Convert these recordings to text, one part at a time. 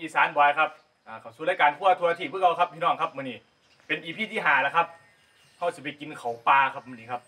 อีสานบอยครับอ่าเข้าสู่รายการครัวทัวร์ทีปเพื่อเราครับพี่น้องครับมื้อนี้เป็น EP ที่ห้าแล้วครับเฮาสิไปกินเข้าป่าครับมื้อนี้ครับ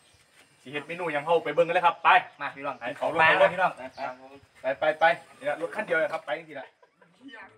สิเฮ็ดเมนูหยังเฮาไปเบิ่งกันเลยครับไป มาพี่น้องไปเข้าป่าลงไปเลยพี่น้อง ไปไปไปเดี๋ยวรถคันเดียวเลยครับไปจริงๆละเ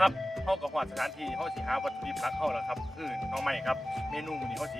ครับเฮากับหอดสถานที่เฮาสีหาวัตถุดิบหลักเข้าแล้วครับ คือน้องใหม่ครับ เมนูมื้อนี้เฮาสี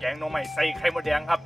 แกงน้องใหม่ใส่ไข่มดแดงครับ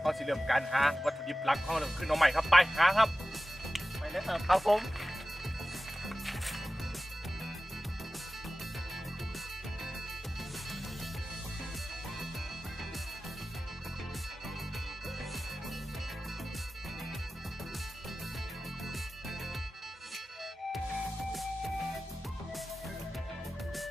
เฮาสีเริ่มการหาวัตถุดิบหลักเข้าแล้วคือน้องใหม่ครับไปหาครับไปเลยครับครับผม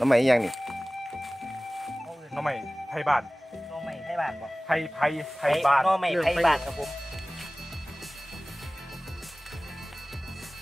น้ำใหม่ยังนี่หน้องใหม่ไทยบ้านน้องใหม่ไทยบ้านบ่ไทยไทยไทยบ้านน้องใหม่ไทยบ้านครับผม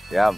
เดี๋ยว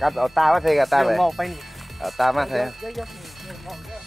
กัดเอาตามาใส่กับตาไปมองไปนี่เอาตามาใส่เยอะๆนี่เรื่องมองเด้อ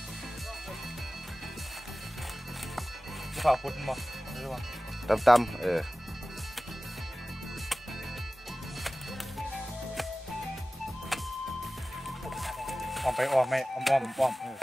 ผู้ข่าวคุณบ่หรือว่าตำตำๆเออ ออมไปออมไม่ออมออมออมเออ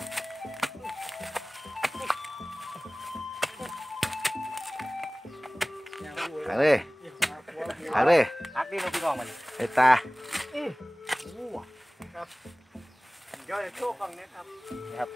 หักเลยหักเลยฮักดีเนาะพี่น้องมันไอ้ตาย่อยโชว์กล่องนี้ครับครับ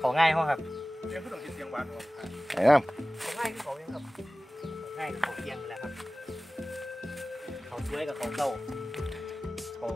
ของง่ายห้องครับเสียงผู้ต้องกินเสียงหวานออกครับไอ้น้ของง่ายคือของยังครับของง่ายคือของเที่ยงนี่แหละครับ เขาช่วยกับของเก่าเขา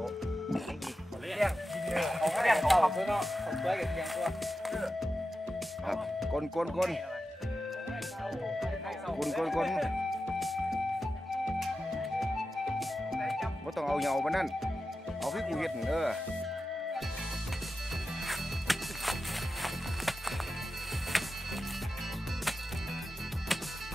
ไม่ดี เลี้ยงกินเนื้อของเที่ยงของขับด้วยเนาะของช่วยกับเที่ยงตัวำครับกลนกลนกลกลนกลนกลไม่ต้องเอาเหยาไปนั่นเอาพี่กูเห็ดนั่นเออ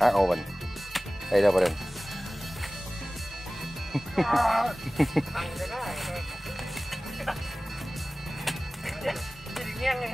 หักเอาบันไอ้เด้อประเด็นตังค์ได้จะดีเงี้ยงในก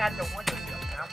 ารจงว่าจะเสียน้ำ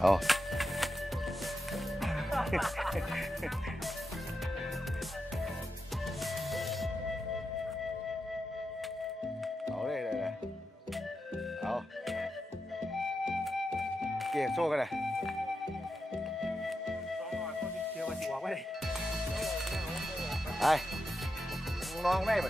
เอาเอาเลยเล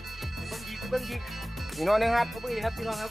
ย เลยเอาเกี่ยโซ่กันเลยเชื่อว่าสิว่าไม่ได้ไปน้องได้บ่เบิ้งยิงเบิ้งยิงอีกน้อยหนึงครับเบิ้งยิงครับพี่น้องครับ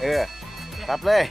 เออตับเลย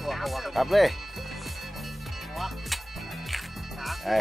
หัวหัวตับเลยหัวไอ้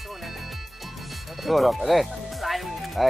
โซ่นั่นโซ่ดอกไปเลยลายมึงไป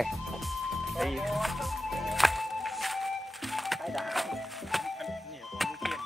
ไอ้ไอ้ด่านี่ของลูกเทียน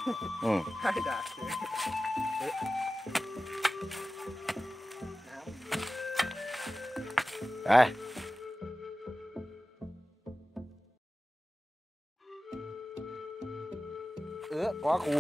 อื ไอ้ด่าไปเออกว่ากู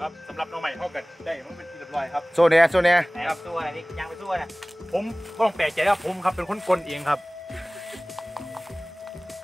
ครับสำหรับน้องใหม่เฮากันได้มันเป็นที่เรียบร้อยครับโซเนียโซเนียไหนครับตัวไหนนี่ยางไปตัวน่ะผมก็ต้องแปลกใจครับผมครับเป็นคนกลเองครับ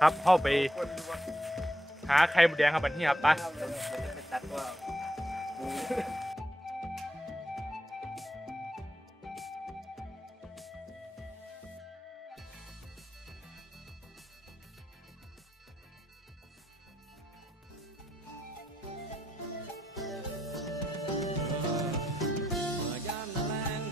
ครับเข้าไป หาไข่มดแดงครับบันที่ครับไป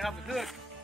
นี่ครับก็คือ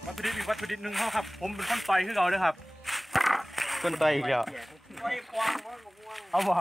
วัตถุดิบอีกวัตถุดิบหนึ่งเขาครับ ผมเป็นคนต่อยคือเราด้วยครับคนต่อยอีกแล้วเอาบ่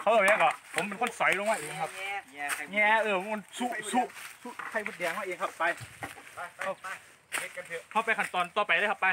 เขาแบบนี้ก็ผมเป็นคนสอยลงมาเองครับแง่แง่ใครแง่เออมันสุสุสุไข่มดแดงมาเองครับไปเข้าเข้าไปขั้นตอนต่อไปเลยครับไป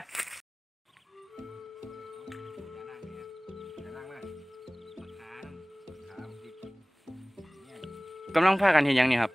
กำลังพากันเห็นยังเนี่ยครับ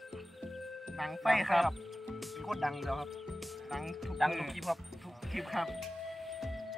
ดังไฟครับโคตรดังอยู่แล้วครับ ดังทุกดังทุกคลิปครับทุกคลิปครับ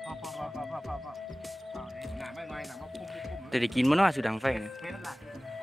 พอพอพอพอพอพอพอเอาเลยหน้าไม่ไม่หน้ามาพุ่มพุ่มแต่ได้กินมันว่าสุดังไฟเนี่ยเว้นน้ำหนัก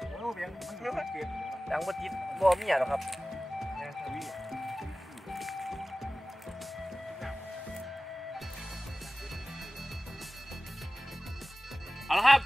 โอ้เบียงมันเปลี่ยนดังบติดบ่มีหรอกครับเอาละครับ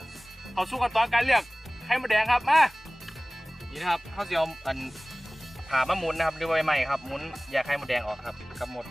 เขาสู้ขั้นตอนการเลือกไข่มดแดงครับมานี่นะครับเขาจะเอาอัน ผ่ามาหมุนนะครับหรือว่าใหม่ครับหมุนแยกไข่มดแดงออกครับกับหมด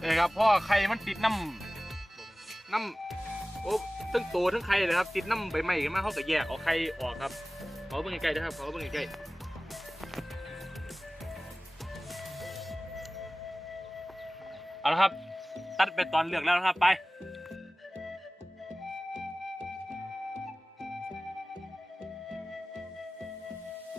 เออครับพราะไข่มันติดน้ำน้ำโอ้ทั้งตัวทั้งไข่เลยครับติดน้ำใบไม้กันมาเขาก็แยกเอาไข่ออกครับเขาเบิ่งใกล้ๆนะครับเขาเบิ่งใกล้ๆเอาละครับ ตัดไปตอนเลือกแล้วนะครับไป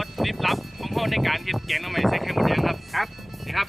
วัตถุดิบลับของเขาในการเฮ็ดแกงหน่อไม้ใส่ไข่มดแดงครับครับนี่ครับ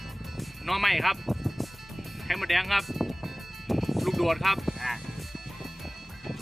หน่อไม้ครับไข่มดแดงครับ ลูกโดดครับ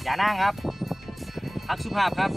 อย่านั่งครับพักสุภาพครับ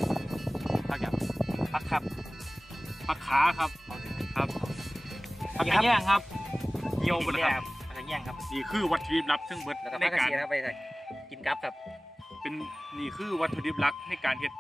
ผักอย่างพักครับผักขาครับครับผักกระแยงครับเหี่ยวหมดเลยครับพักกันแย่งครับนี่คือวัตถุดิบลับทั้งเบิดแล้วก็ในพักกระการเสียครับไปใส่กินกับครับเป็นนี่คือวัตถุดิบหลักในการเฮ็ด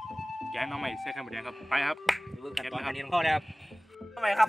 แกงหน่อไม้ใส่ไข่มดแดงครับ ไปครับดูเบิ่งขั้นตอนการเรียนของเขาเลยครับทำไมครับ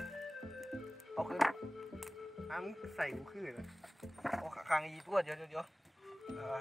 เอาคือน้ำใส่กูคือเลยเอาคางยีตัวเดี๋ยวเดี๋ยวเดี๋ยวเออ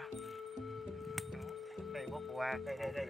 ได้บ่ปัวได้ได้ได้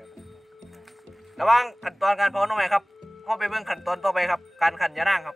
ระหว่างขั้นตอนการเผาหน่อไม้ครับเข้าไปเบิ่งขั้นตอนต่อไปครับ การขันยานั่งครับ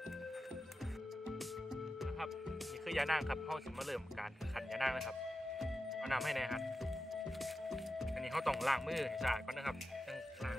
นะครับนี่คือยานั่งครับเขาสิมาเริ่มการขันยานั่งนะครับเอาน้ำให้แน่ครับอันนี้เขาต้องล้างมือให้สะอาดก่อนนะครับต้องล้าง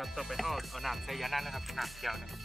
นะครับต่อไปเขาเอาน้ำใส่ยานั่งนะครับน้ำเกียวนะครับ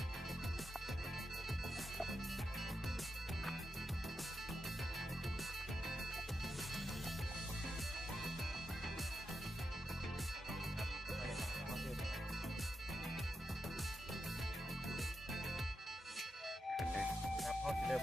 ครับเขาจะเริ่ม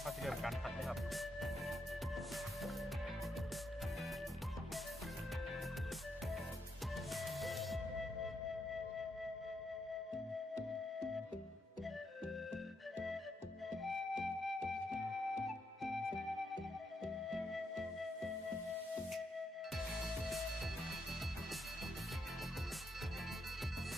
เขาจะเริ่มการขัดนะครับ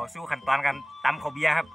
ขอสู้ขั้นตอนการตำข้าวเบียร์ครับ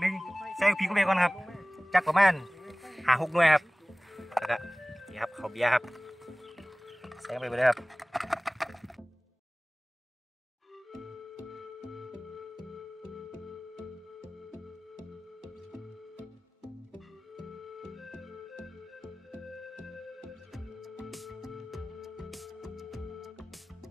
หนึ่งใส่พริกลงไปก่อนครับ จักประมาณหาหกหน่วยครับแล้วก็นี่ครับข้าวเบียร์ครับใส่ลงไปไปเลยครับ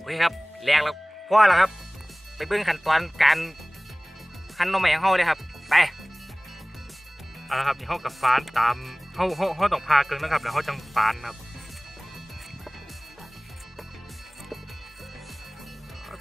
โอเคครับแรงแล้วพอแล้วครับ ไปเบิ่งขั้นตอนการหั่นน่อไม้องเขาเลยครับ ไปเอาละครับนี่เขากับฟานตามเขาเขาเขาต้องพาเกินนะครับแล้วเขาจังฟานครับ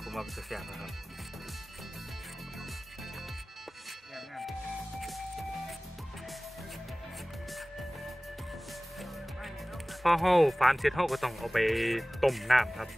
ผมมาเป็นเสียงนะครับพอเขาฟานเสร็จเขาก็ต้องเอาไปต้มน้ำครับ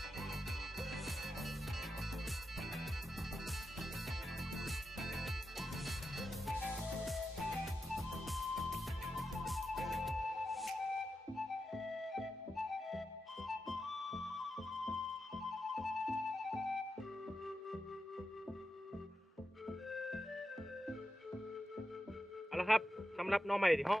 ละครับสำหรับหน้องใหม่ที่ห้อง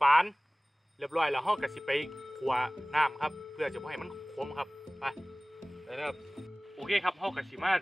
ฝานเรียบร้อยแล้วห้องกะสิไปขัวน้ำครับ เพื่อจะบ่ให้มันขมครับไปไปนะครับโอเคครับห้องกะสิมา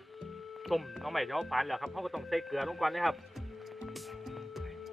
ต้มหน้องใหม่ที่ห้องฝานแล้วครับห้องก็ต้องใส่เกลือลงก่อนนะครับ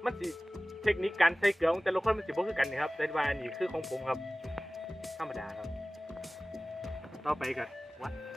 มันสิเทคนิคการใส่เกลือของแต่ละคนมันสิบ่คือกันนะครับแต่ว่าอันนี้คือของผมครับธรรมดาครับ ต่อไปกันวัดดี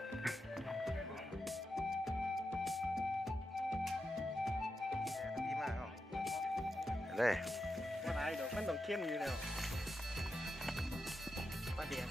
เลยว่าไรเดี๋ยวมันต้องเข้มอยู่แล้วประเดี๋ยว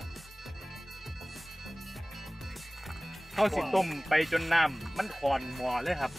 เข้าสิต้มไปจนน้ำมันคอนหมอเลยครับ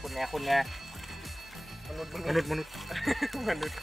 คุณแน่คุณแน่มนุษย์มมนุนุษษย์ย์มนุษย์มนุษย์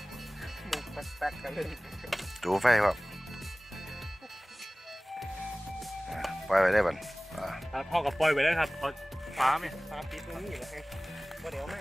หมุกแป๊กๆกันเลยจูไฟครับอ่าปล่อยไปได้บันอ่าครับพ่อกับปล่อยไว้แล้วครับเอาฟ้าไหมตามปิดตรงนี้เหรอไงว่าเดี๋ยวแม่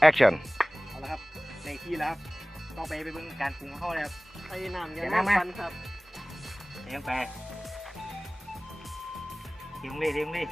แอคชั่นเอาละครับในที่แล้วครับต้องไปไปเบิ่งการปรุงของเขาเลยครับไอ้น้ำเดี๋ยัยงวไม่น้ำมาฟันครับเลี้ยงไปเลี้ยงเลยเลี้ยงเลย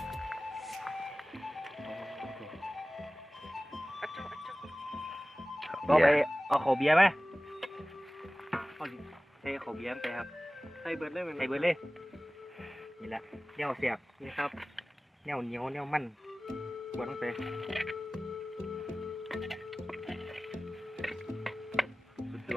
ต้องไปเอาขอเบียร์ไหมเอาดิใส่ขอเบียร์ไปครับ ใส่เบิร์ดเลยมันใส่เบิดเลย นี่แหละแนวเสียบนี่ครับแนวเหนียวแนวมันกวนลงไป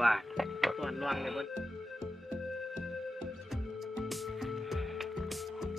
สุดยอดส่วนรวงเลยบน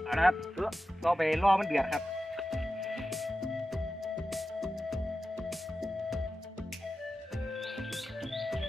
เอาละครับเราไปรอมันเดือดครับ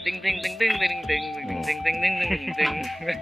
ตึงตึงตึงตึงตึงตึงตึงตึงตึงตึงตึงตึงเป็น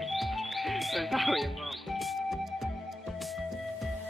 เศร้ายังงอ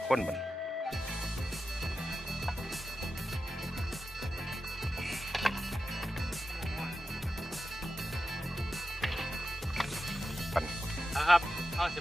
คนบัน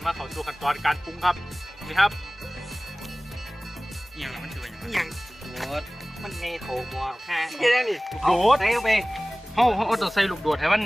มาเข้าสู่ขั้นตอนการปรุงครับนี่ครับเอียงมันคืออย่างยังโอ้มันไงโถหมัวค่าแค่นี้นี่โดดใส่เข้าไปเขาเขาเอาตัวใส่ลูกโดดให้มัน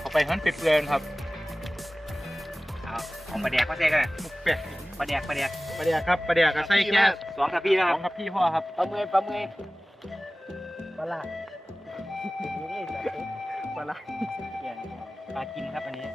เข้าไปให้มันเปื่อยๆครับเอาเอาปลาแดกมาใส่กันนะบุกเป็ดปลาแดกปลาแดกปลาแดกครับปลาแดกก็ใส่แค่สองกับพี่นะสคอรับงครับพี่พ่อครับปลาเมยปลาเมยปลาละปลาละปลากินครับอันนี้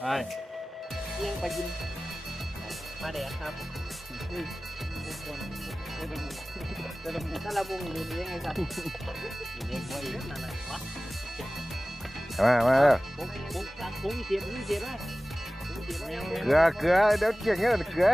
ใช่ เลี้ยงปลายินปลาแดดครับถ้าเราบุงอยู่นี่ยังไงสัตว์เลี้ยงไว้เล่นอะไรวะมามาแล้วผมผมผมมีเสียผมมีเสียไหมผมมีเสียไหมเกลือเกลือเดี๋ยวเกี่ยงเงี้ยเกลือ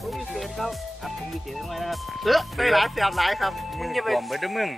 ผมมีเสียเขาครับผมมีเสียงไว้นะครับเสือใส่หลายเสียบหลายครับมึงจะไปรวมไปด้วยมึง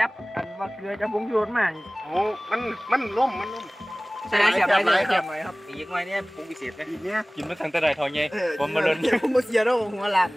จับกันว่าเกลือจะบุงโยนมาโอ้มันมันล่มมันล่ม ใส่เสียบไปเลยเสียบหน่อยครับอีกหน่อยเนี่ยปรุงพิเศษนะอีกเนี้ยกินมาทั้งแต่ใดทองไงผมมาเล่นผมมาเสียแล้วหัวหลัง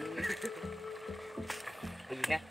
อีกนะ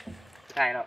ใช่แล้ว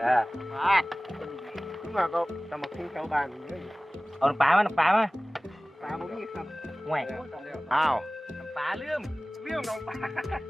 เออมามาก็ตำมาคุ้งแถวบ้านเลยเอาน้ำปลามาน้ำปลามาตาผมมีครับห่วยอ้าวน้ำปลาเลื่อมเรื่องน้องปลา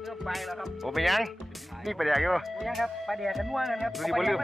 เรื่องไปแล้วครับโอ้ไปยังนี่ไปแดกอยู่ยังครับปลาแดกกันนัวกันครับดูดิบ่ลืม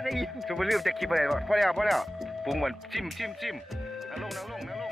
ดูบ่ลืมจะคิดไปไหนบ่พอแล้วพอแล้วปรุงเหมือนจิ้มจิ้มจิ้ม นั่งลงนั่งลงนั่งลง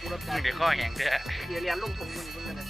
กูรับมึงเดี๋ยวข้อแห้งเด้อเสียเรียนลงทงมึงมึงกันนะ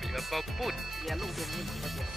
มีแบบปลาปุดเรียนลงทงมึงมาเดียว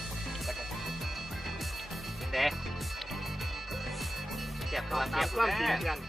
เด้เสียบตัวตาเสียมบความจริงเกัน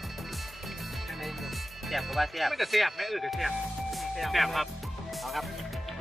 สียบตัวเสียบไม่จะเสียบไหมเออจะเสียบเสียบครับ เอาครับ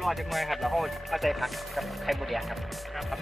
รอจังหน่อยครับแล้วเขาก็ใส่ผักกับไข่มดแดงครับครับ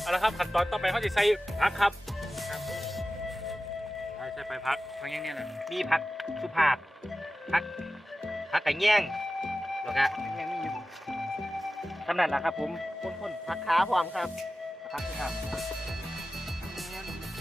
เอาละครับขั้นตอนต่อไปเขาจะใส่ผักครับใส่ใส่ไปผักพักยังไงนะมีผักสุภาพผักผักไก่แย่งแล้วก็ยังมีอยู่ขนาดละครับผมคนคนผักขาพร้อมครับผักสุภาพ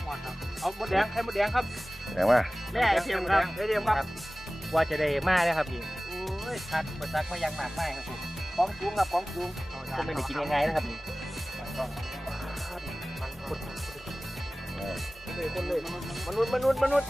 หมดครับเอาหมดแดงไข่หมดแดงครับแดงว่าแม่ไอเทียมครับไอเทียมครับ ว่าจะได้มาเลยครับพี่โอ้ ยยขาดบดซักมายังมากมายครับผมของสูงครับของสูงก็ไม่ได้กินง่ายๆนะครับนี่คนเลยมนุษย์มนุษย์มนุษย์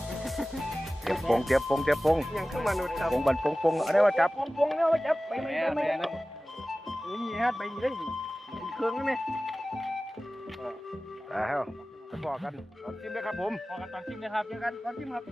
เตียบปงเตียบปงเตียบปงยังคือมนุษย์ครับปงบันปงปงอะไรว่าจับปงปงเนี่ยว่าจับไปไหมแม่ไปไหมแม่นะนี่ฮะไปได้เครื่องได้ไหมอ่าเฮ้าไปพอกันตอนชิมเลยครับผมพอกันตอนชิมนะครับเจอกันตอนที่ครับ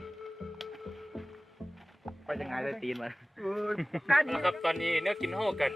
ไปยังไงได้ตีนมา เออการเอาละครับตอนนี้เนื้อกินห้อกัน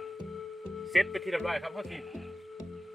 เซตไปที่เรียบร้อยครับเขาสิ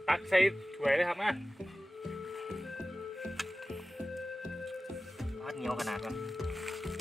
ตักใส่ถ้วยเลยครับนะพัดเหนียวขนาดนั้น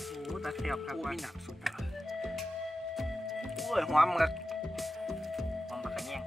โอ้ตาเสียบครับว่าหนักสุดโอ้ยหอมครับหอมผักกระแยง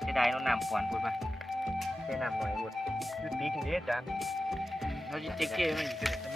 เสียดายเราน้ำขวานพูดไปใช้น้ำหน่อยพูดยูตีกันนี้อาจารย์เราจะเจ๊กเก้ไม่อยู่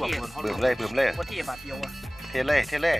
ต่มันต้องบวกคนเขาเบิ่มเลยเบิ่มเลย ว่าที่บาทเดียวอะเทเลยเทเลย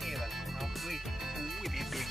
ที่แบบเอาอุ้ยอุ้ยเบียงเบียง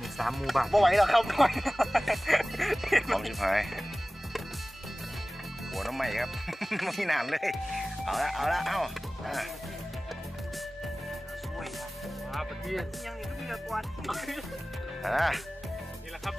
มีสามหมูบาทบ่ไหวแล้วครับบ่ไหวหอมชิบหายหัวน้ำไหม้ครับ ไม่มีน้ำเลย เอาละเอาละเอาอ่าสวยครับมาปะที่ยังนี่ก็มีกระกวนอ่านี่แหละครับ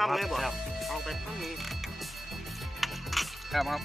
คนละคำเลยบ่เอาไปข้างนี้ครับครับ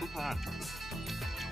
ทุกคน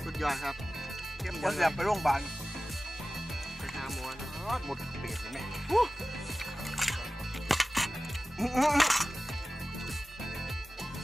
สุดยอดครับเข้มข้นแบบไปโรงพยาบาลไปหาหมอนะหมดเปียกเลยไหม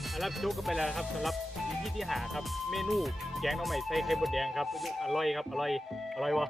เอาละจุกกันไปแล้วครับสำหรับ EP ที่ห้าครับเมนูแกงหน้องใหม่ใส่ไข่มดแดงครับอร่อยครับอร่อยอร่อยวะ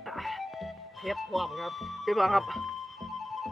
เทปพร้อมครับเทปพร้อมครับ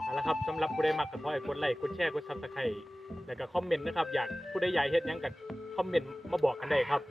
เอาละครับสำหรับผู้ใดมักกะซ่อยกดไลค์กดแชร์กด subscribe แล้วก็ comment นะครับอยากผู้ใดอยากเฮ็ดหยังกับคอมเมนต์มาบอกกันได้ครับ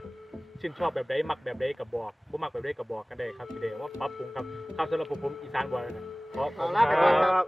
ชื่นชอบแบบใดมักแบบใดกับบอกบ่มักแบบใดกับบอกกันได้ครับสิเดว่าปรับปรุงครับครับสำหรับผมผมอีสานบอยนะขอขอบเอาคุณลาไปก่อนคครัรับ บ